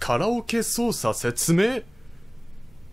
カラオケ操作説明？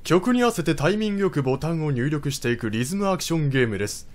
曲に合わせてタイミングよくボタンを入力していくリズムアクションゲームです。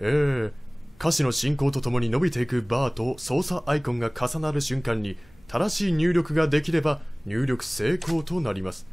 えー、歌詞の進行とともに伸びていくバーと操作アイコンが重なる瞬間に正しい入力ができれば入力成功となります。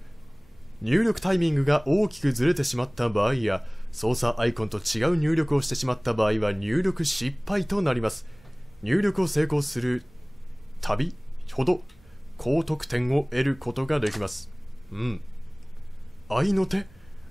入力タイミングが大きくずれてしまった場合や操作アイコンと違う入力をしてしまった場合は入力失敗となります。入力を成功する旅ほど高得点を得ることができます。うん。愛の手？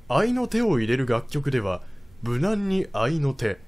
愛の手を入れる楽曲では無難に愛の手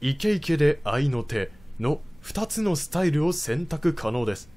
イケイケで愛の手の2つのスタイルを選択可能です。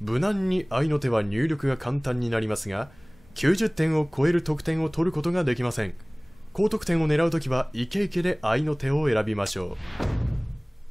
無難に愛の手は入力が簡単になりますが90点を超える得点を取ることができません。高得点を狙うときはイケイケで愛の手を選びましょ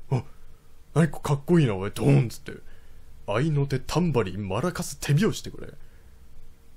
う。あ何かかっこいいなおいドーンっつって。愛の手タンバリンマラカス手拍子ってこれ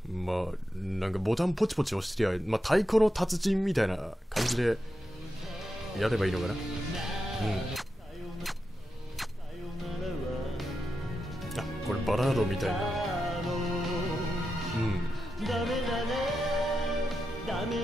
まあ、なんかボタンポチポチ押してりゃ、まあ、太鼓の達人みたいな感じでやればいいのかな？うん。あ、これバラードみたいな。うん。ダメだねダメよ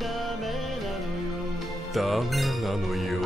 ダメなのよダメなのよ。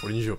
これにしよう。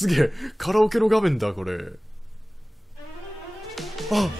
あ、すげえカラオケの画面だ、これ。あ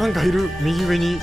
なんかいる右上に。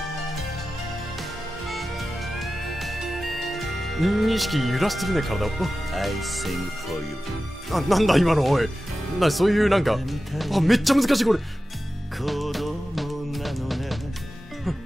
2匹揺らしてるね体を。あ。なんだ今のおい。なそういうなんかあめっちゃ難しいこれ。子供なのね。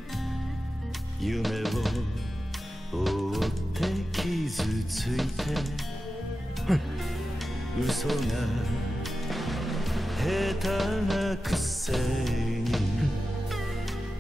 夢を追って傷ついて嘘が下手なくせに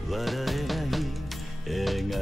笑えない笑顔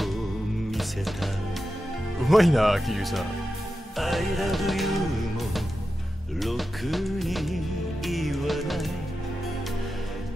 を見せた。うまいな桐生さん。I love you もろくに言わない。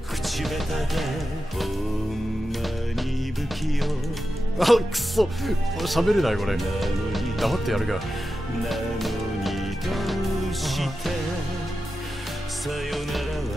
口下手でほんまに不器用。あくそ。喋れないこれ。黙ってやるがなのさよならは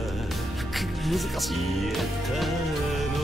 難しい言えたの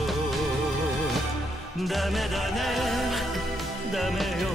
ダメだね。ダメよ。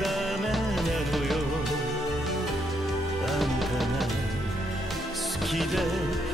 ダメなのよ。あんたが好きで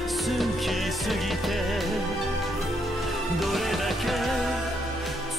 好きすぎてどれだけ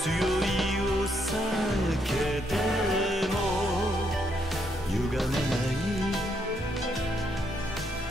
強いお酒でも歪めない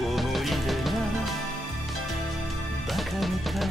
思い出がバカみたい。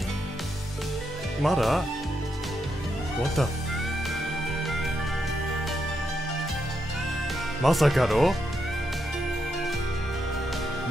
まだ？終わった。まさかの？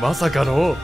まさかの？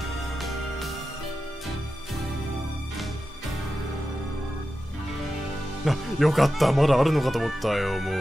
よかった。まだあるのかと思ったよもう。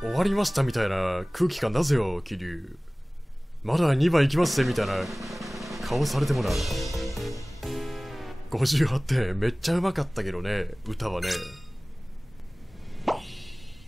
終わりましたみたいな空気感出せよ桐生まだ2番いきますぜみたいな顔されてもらう。58点めっちゃうまかったけどね歌はね。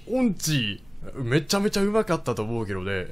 音痴めちゃめちゃうまかったと思うけどね。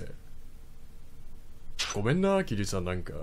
ごめんなキリさんなんか。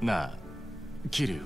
なあ桐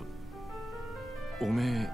生。おめえ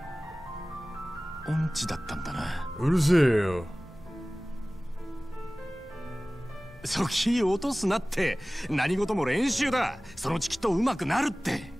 音痴だったんだな。うるせえよ。そき落とすなって。何事も練習だ。そのうちきっと上手くなるって。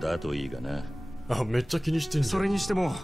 だといいがな。あめっちゃ気にしてんそれにしても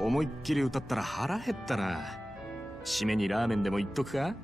思いっきり歌ったら腹減ったな締めにラーメンでも言っとくか？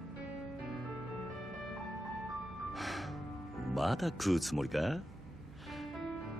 まだ食うつもりか？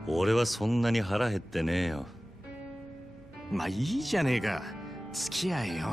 俺はそんなに腹減ってねえよ。まあいいじゃねえか。付き合えよ。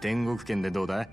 天国圏でどうだ？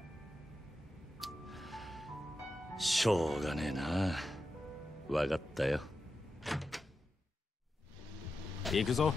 しょうがねえな。分かったよ。行くぞ。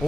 お。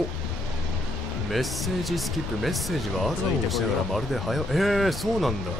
メッセージスキップ。メッセージは R を押しながらまるで早えー、そうなんだ。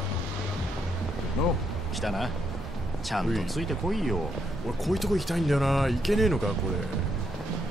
の来たなちゃんとついてこいよ。俺こういうとこ行きたいんだよな。いけねえのかこ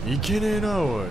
れ。いけねえなおい。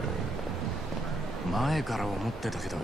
前から思ってたけどよ。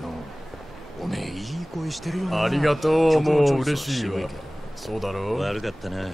おめえいい声してるよな。ありがとうもう嬉しいわ。渋けど。そうだろ？う悪かったな。流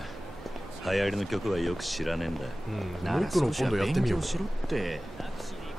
行りの曲はよく知らねえんだ。うん。もう一個の今度やってみよう。勉強しろって。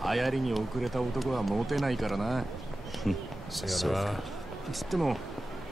流行りに遅れた男はモテないからな。そうやなつっても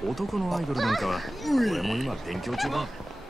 男のアイドルなんかは俺も今勉強中だ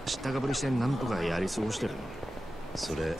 知ったかぶりしてなんとかやり過ごしてる。それ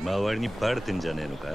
周りにバレてんじゃねえのか？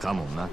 かもな。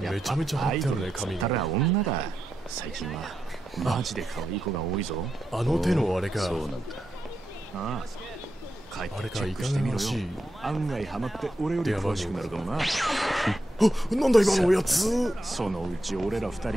めちゃめちゃ貼ってあるね髪が。たら女だ。最近は。マジで可愛い子が多いぞ。あの手のあれか。そうなんだ。ああ。帰っあれかてチェックしてみろよ。案外ハマって俺より詳しくなるかもな。あなんだ今のおやつ。そのうち俺ら二人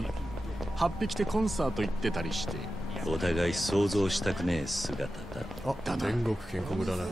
8匹でコンサート行ってたりしてお互い想像したくねえ姿だ。あ天国建国だ。な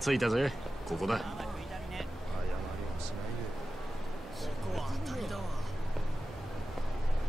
着いたぜ。ここだ。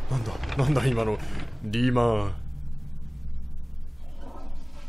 なんだなんだ今のリーマ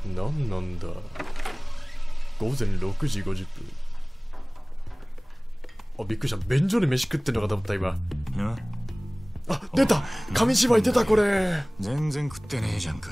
ン。なんなんだ。午前6時50分。あびっくりした。便所で飯食ってんのかと思った今出た。紙芝居出たこれ。全然食ってねえじゃんか。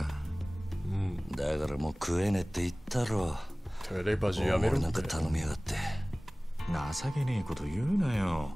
だからもう食えねえって言ったろ。テレパシーやめろ俺なんか頼みやがって。情けねえこと言うなよ。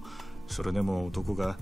それでも男が。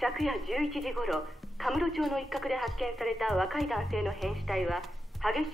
昨夜11時頃カムロ町の一角で発見された若い男性の変死体は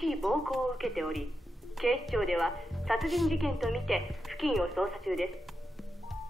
激しい暴行を受けており警視庁では殺人事件とみて付近を捜査中です。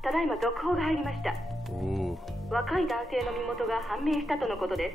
ただいま続報が入りました。おお若い男性の身元が判明したとのことで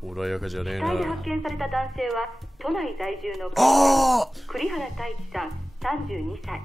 す。穏やかじゃねえ死体でな発見された男性は都内在住のあ栗原太一さん32歳。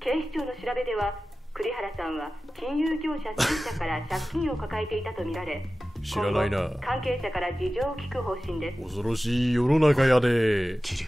警視庁の調べでは栗原さんは金融業者3社から借金を抱えていたとみられ知らないな。今後関係者から事情を聞く方針です。恐ろしい世の中やで。桐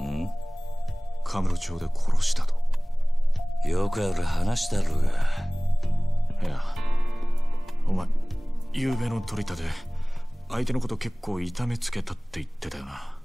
生。ん？カムロ町で殺したと。よくある話だろうがいや。お前昨べの取り立て相手のこと結構痛めつけたって言ってたよな。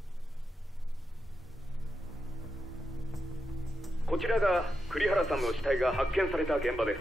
こちらが栗原さんの死体が発見された現場です。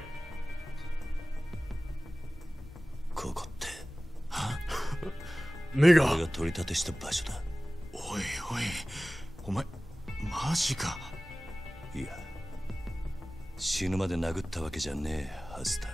ここって。目が。俺が取り立てした場所だ。おいおい。お前マジか。いや死ぬまで殴ったわけじゃねえはずだ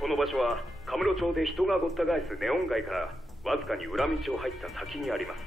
この場所はカムロ町で人がごった返すネオン街からわずかに裏道を入った先にあります。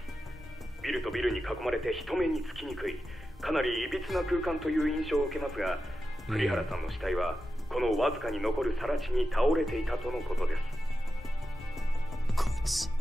ビルとビルに囲まれて人目につきにくいかなりいびつな空間という印象を受けますが栗原さんの死体はこのわずかに残る更地に倒れていたとのことです。こいつ。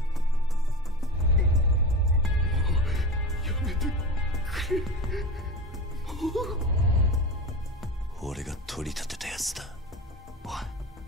俺が取り立てたやつだ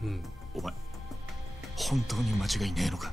うん。お前本当に間違いねえのか？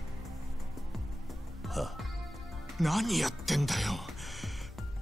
は何やってんだよ。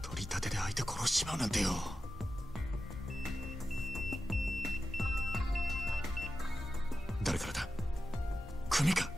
取り立てで相手殺しちまうなんてよ。誰からだ？組か？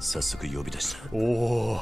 早速呼び出した。おお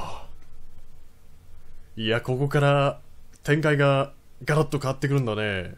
いやここから展開がガラッと変わってくるんだね事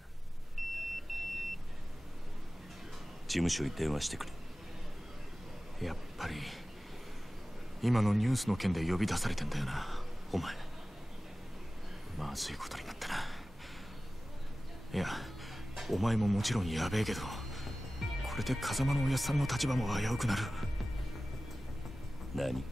務所に電話してくれ。やっぱり今のニュースの件で呼び出されてんだよな。お前。まずいことになったな。いやお前ももちろんやべえけどこれで風間のおやっさんの立場も危うくなる。何？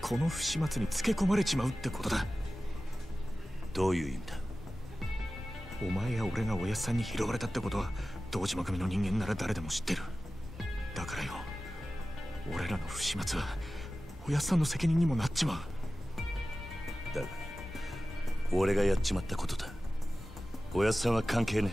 この不始末につけ込まれちまうってことだ。どういう意味だ？お前や俺がおやっさんに拾われたってことは堂島組の人間なら誰でも知ってる。だからよ俺らの不始末はおやっさんの責任にもなっちまう。だが俺がやっちまったことだ。おやっさんは関係ね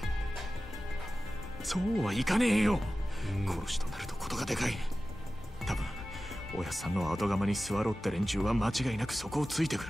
そうはいかねえよ、殺しとなるとことがでかい。多分おやっさんの後釜に座ろうって連中は間違いなくそこをついてくる。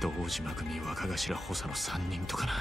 堂島組若頭補佐の3人とかな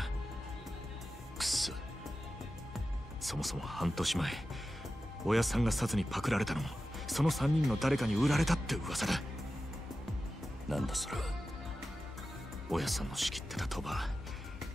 そそもそも半年前親さんが殺にパクられたのもその3人の誰かに売られたって噂だ。なんだそれは？親さんの仕切ってた鳥羽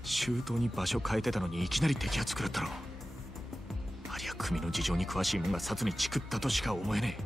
周到に場所変えてたのにいきなり摘発食らったろありゃ組の事情に詳しいもんが殺にチクったとしか思えねえ。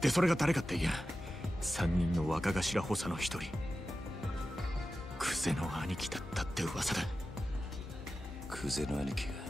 でそれが誰かっていや3人の若頭補佐の一人。クゼの兄貴だったって噂だ。クゼの兄貴が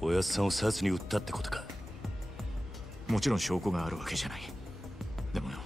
おやっさんを殺に撃ったってことか。もちろん証拠があるわけじゃない。でもよ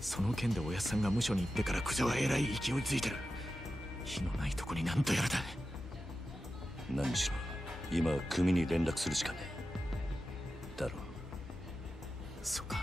その件でおやっさんが無所に行ってからクゼはえらい勢いついてる。火のないとこになんとやらだ。何にしろ今は組に連絡するしかねえ。だろそうか。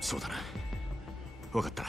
そうだな。分かった。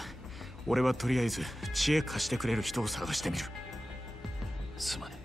俺はとりあえず知恵貸してくれる人を探してみる。すまね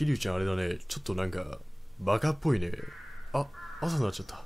桐生ちゃんあれだね。ちょっとなんかバカっぽいね。あ朝になっちゃった。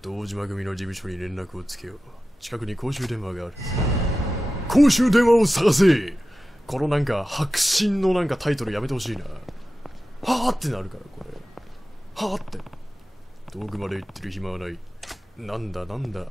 堂島組の事務所に連絡をつけよう。近くに公衆電話がある。公衆電話を探せ。このなんか白真のなんかタイトルやめてほしいな。はあってなるからこれ。はあって。遠くまで行ってる暇はない。なんだなんだ。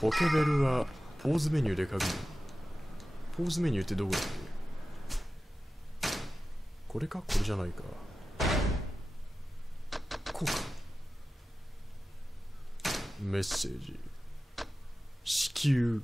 ポケベルはポーズメニューで確認ポーズメニューってどこだっけ？これか？これじゃないか。こうか。メッセージ。至急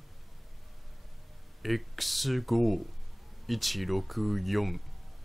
X5164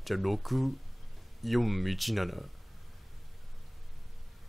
じゃあ6417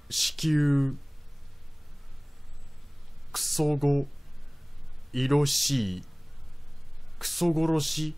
至急クソゴいろしいクソ殺し。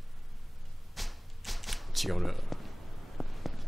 違うな。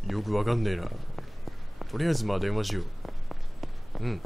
よくわかんねえな。とりあえずまあ電話しよう。うん。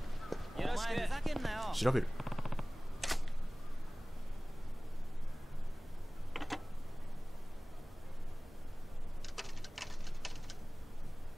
調べる。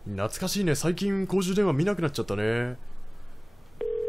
懐かしいね。最近公衆電話見なくなっちゃったね。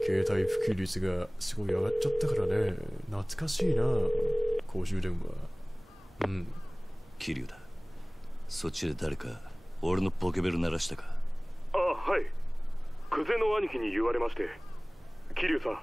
携帯普及率がすごい上がっちゃったからね。懐かしいな公衆電話。うん。桐生だ。そっちで誰か俺のポケベル鳴らしたか？あはい。久世の兄貴に言われまして。桐生さん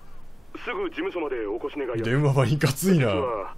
すぐ事務所までお越し願い電話はいかついな。実は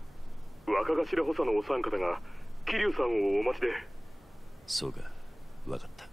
若頭補佐のお三方が桐生さんをお待ちで。そうか。分かった。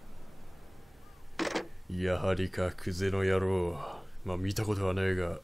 やはりかクゼの野郎まあ見たことはないが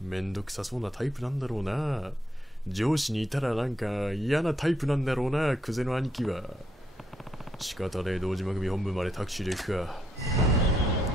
めんどくさそうなタイプなんだろうな。上司にいたらなんか嫌なタイプなんだろうなクゼの兄貴は。仕方ねえ堂島組本部までタクシーで行くか。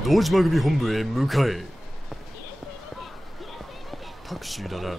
堂島組本部へ向かえ。タクシーだな。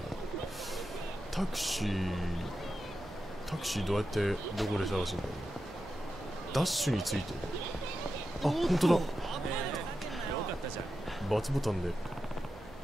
タクシータクシーどうやってどこで探すんだろう。ダッシュについて。あ本当だ。バツボタンで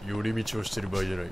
寄り道をしてる場合じゃない。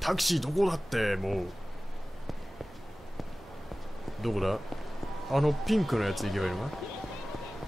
タクシーどこだってもう。どこだ？あのピンクのやつ行けばいいのか？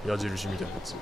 矢印みたいなやつ。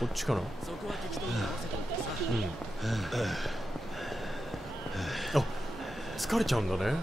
こっちかな？うん。あ疲れちゃうんだね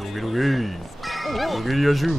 どけどけどけやしゅう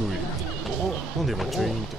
なんで今チュイー。ンって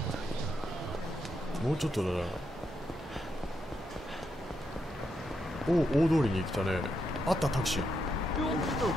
もうちょっとだなお大通りに来たねあったタクシー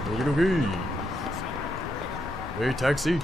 どけどけえいタクシー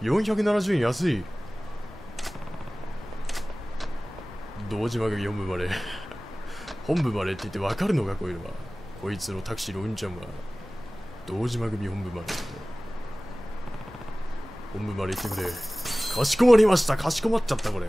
470円安い。堂島組本部まで。本部までって言って分かるのかこういうのは。こいつのタクシーのうんちゃんは堂島組本部まで。本部まで行ってくれ。かしこまりました。かしこまっちゃったこれ。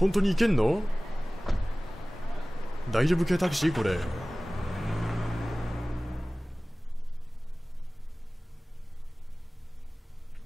本当に行けんの？大丈夫系タクシー？これ。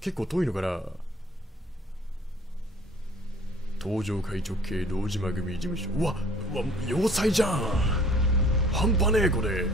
結構遠いのかな東上会直系堂島組事務所。うわうわ要塞じゃん。半端ねえこれ。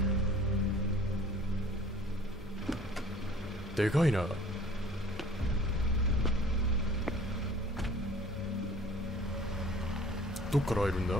でかいな。どっから入るんだ？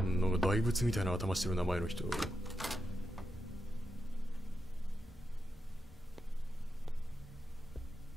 なんか大仏みたいな頭してる名前の人。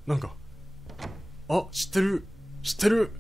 なんかあ知ってる。知ってる。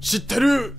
知ってる。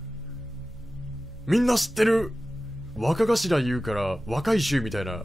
みんな知ってる。若頭言うから若い衆みたいな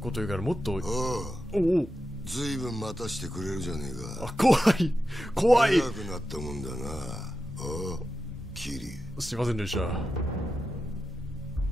こと言うからもっと。おうおおずいぶん待たしてくれるじゃねえか。あ怖い。怖い。長くなったもんだな。おうキリ。すいませんでした。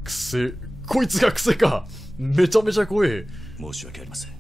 くせこいつがクセか。めちゃめちゃ怖え申し訳ありません。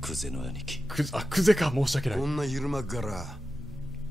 クゼの兄貴。くあクゼか。申し訳ない。こんな昼間っから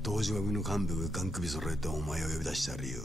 東島組の幹部がガン首揃えてお前を呼び出した理由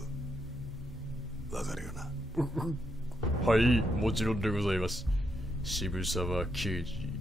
わかるよな？はいもちろんでございます。渋沢刑事。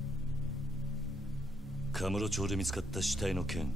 カムロ町で見つかった死体の件。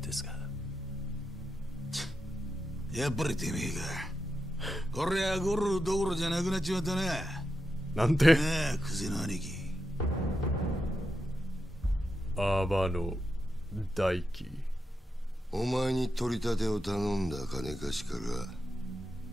ですが。やっぱりてめえか。こりゃゴルどころじゃなくなっちまったなななんて？あクゼの兄貴。アーバの大輝お前に取り立てを頼んだ金貸しから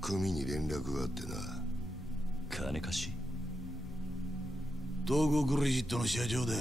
組に連絡があってな。金貸し？東郷クレジットの社長だ。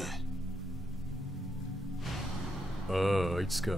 あああいつか。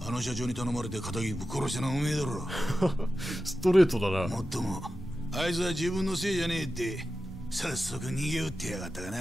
あの社長に頼まれて仇ぶっ殺したのはおめえだろ。ストレートだな。もっともあいつは自分のせいじゃねえって早速逃げ打ってやがったがな。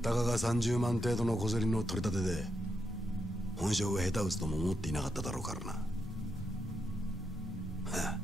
たかが30万程度の小銭の取り立てで本性が下手打つとも思っていなかっただろうからな。はあ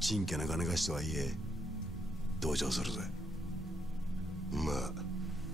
ちんけな金貸しとはいえ同情するぜ。まあ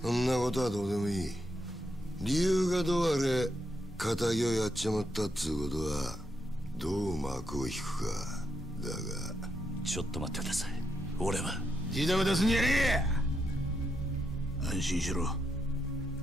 そんなことはどうでもいい。理由がどうあれ仇をやっちまったっつうことはどう幕を引くか。だがちょっと待ってください。俺は。ジタバタすんじゃねえ！安心しろ。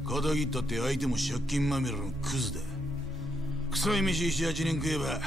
仇ったって相手も借金まみれのクズだ臭い飯78年食えば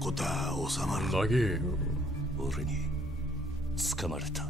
ことは収まる。長えよ。俺に掴まれた。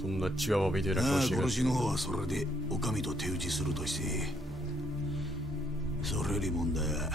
そんなチワワみたいなああ顔して殺しの方はそれでお上と手打ちするとして。それより問題は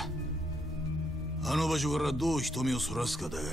あの場所からどう人目をそらすかだ。が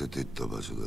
捨ててった場所だ。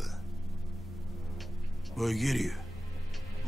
おいゲリ。ュ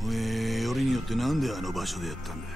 おめえよりによってなんであの場所でやったんだ。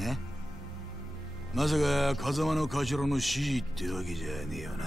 え？まさか風間の頭の指示ってわけじゃねえよな。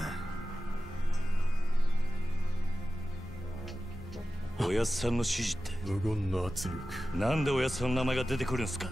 おやっさんの指示って？無言の圧力。なんでおやっさんの名前が出てくるんすか？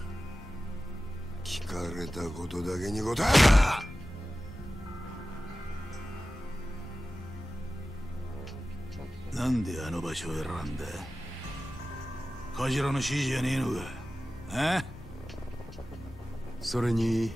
聞かれたことだけに答えなんであの場所を選んだ？頭の指示じゃねえのか？あそれに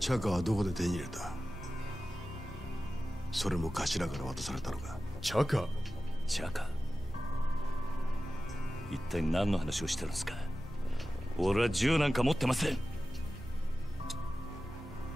チャカはどこで手に入れた？それも頭から渡されたのか？チャカ？チャカ。一体何の話をしてるんですか？俺は銃なんか持ってません。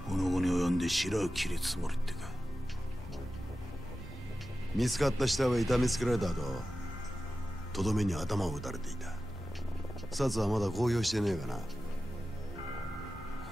この後に及んで白を切るつもりってか見つかった死体は痛めつけられた後とどめに頭を打たれていた。札はまだ公表してねえかな。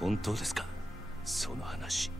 本当ですか？その話。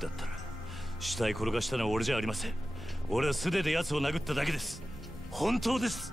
だったら死体転がしたのは俺じゃありません。俺は素手で奴を殴っただけです。本当です。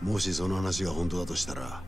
もしその話が本当だとしたら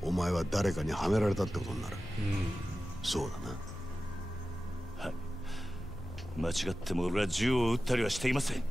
お前は誰かにはめられたってことになる。うん。そうだな間違っても俺は銃を撃ったりはしていません。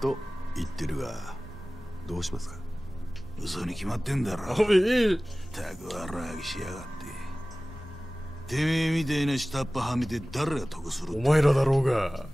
と言ってるがどうしますか？嘘に決まってんだろ。たく悪あぎしやがって。てめえみたいな下っ端はめて誰が得するお前らだろうが。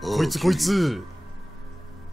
こいつこいつ。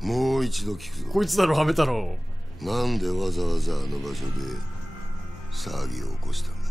もう一度聞くぞ。こいつだろはめたのなんでわざわざあの場所で騒ぎを起こしたんだ？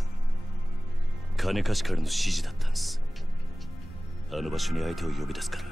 金貸しからの指示だあの場所に相手を呼び出すから。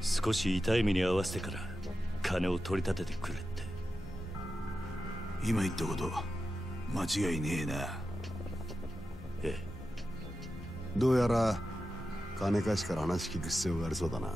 少し痛い目に合わせてから金を取り立ててくれって。今言ったこと間違いねえな。ええ。どうやら金貸しから話聞く必要がありそうだな。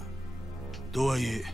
とはいえ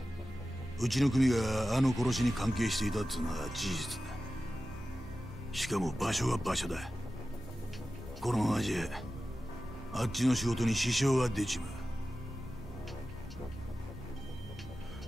うちの組があの殺しに関係していたっつうのは事実だ。しかも場所が場所だ。このままじゃあっちの仕事に支障が出ちま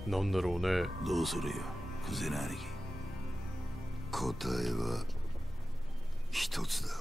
う。なんだろうね。どうするよ。クゼナ兄貴答えは一つだ。